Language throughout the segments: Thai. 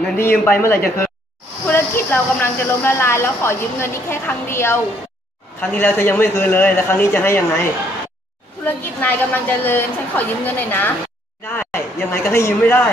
เงินที่ยืมไปเมื่อไหร่จะคืนธุรกิจเรากำลังจะล้มละลายแล้วขอยืมเงินนี่แค่ครั้งเดียว ครั้งที่แล้วเธอยังไม่คืนเลย แล้วครั้งนี้จะให้ยังไง ธุรกิจนายกำลังเจริญฉันขอยืมเงินหน่อยนะ ได้ ยังไงก็ให้ยืมไม่ได้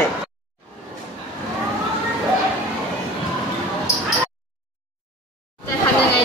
จะทำยังไง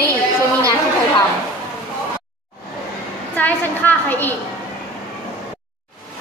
นี่ฉันมีงานให้เธอทจะให้ฉันฆ่าใครอีก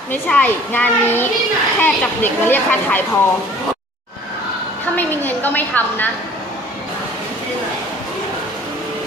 ำไม่ใช่ งานนี้แค่จับเด็กมาเรียกค่าถ่ายพอ ถ้าไม่มีเงินก็ไม่ทำนะ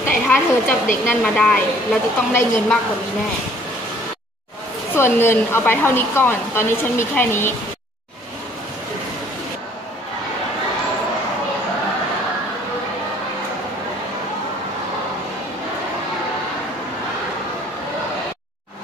แต่ถ้าเธอจับเด็กนั่นมาได้ เราจะต้องได้เงินมากกว่านี้แน่ ส่วนเงินเอาไปเท่านี้ก่อน ตอนนี้ฉันมีแค่นี้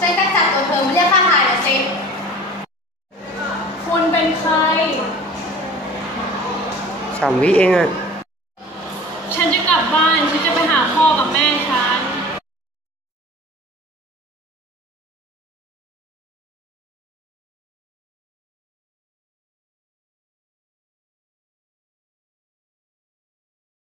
ฉันจะจัดตัวเธ อมาเรียกค่าถ่ายนะสิ คุณเป็นใคร สามวิเองอะ ฉันจะกลับบ้าน ฉันจะไปหาพ่อกับแม่ฉัน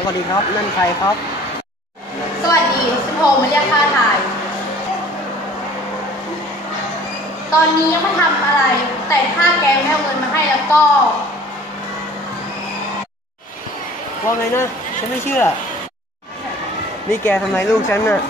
สวัสดีครับ นั่นใครครับ สวัสดีฉันโทรมาเรียกค่าถ่าย ตอนนี้ยังไม่ทำอะไร แต่ถ้าแกไม่เอาเงินมาให้แล้วก็ ว่าไงนะ ฉันไม่เชื่อ นี่แกทำไมลูกฉันน่ะ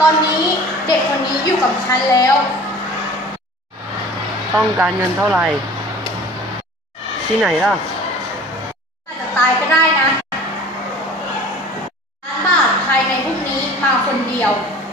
ตอนนี้เด็กคนนี้อยู่กับฉันแล้ว ต้องการเงินเท่าไหร่ ที่ไหนล่ะอาจจะตายก็ได้นะล้านบาทภายในพรุ่งนี้มาคนเดียว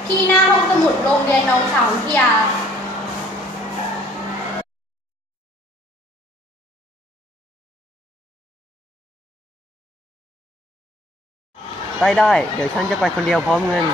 ที่หน้าห้องสมุดโรงเรียนน้องสาววิทยาได้ได้ เดี๋ยวฉันจะไปคนเดียวพร้อมเงิน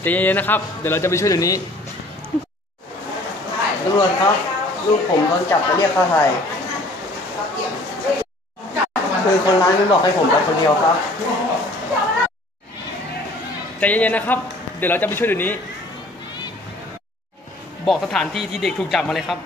ใจเย็นๆนะครับ เดี๋ยวเราจะไปช่วยเดี๋ยวนี้ ตำรวจครับ ลูกผมโดนจับมาเรียกค่าไถ่ คือคนร้ายมันบอกให้ผมไปคนเดียวครับ ใจเย็นๆนะครับ เดี๋ยวเราจะไปช่วยเดี๋ยวนี้ บอกสถานที่ที่เด็กถูกจับมาเลยครับ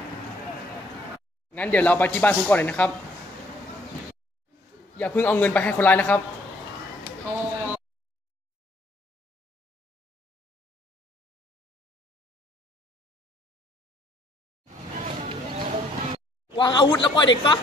งั้นเดี๋ยวเราไปที่บ้านคุณก่อนเลยนะครับ อย่าเพิ่งเอาเงินไปให้คนร้ายนะครับ วางอาวุธแล้วปล่อยเด็กซะ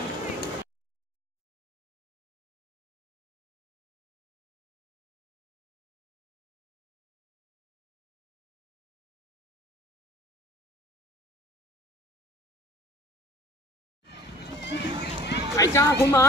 รจ้างคุณมา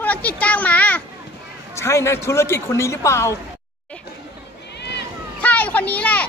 ธุรกิจจ้างมา ใช่นักธุรกิจคนนี้หรือเปล่า ใช่คนนี้แหละ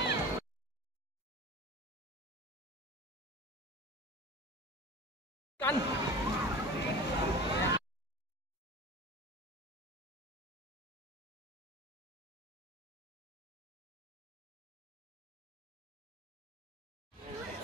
กัน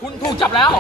คุณถูกจับแล้ว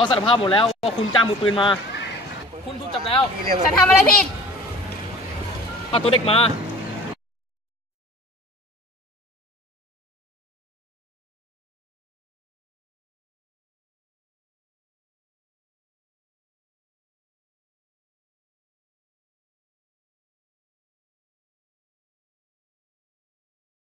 ขอสารภาพหมดแล้วว่าคุณจ้างมือปืนมา คุณถูกจับแล้ว ฉันทำอะไรผิดเอาตัวเด็กมา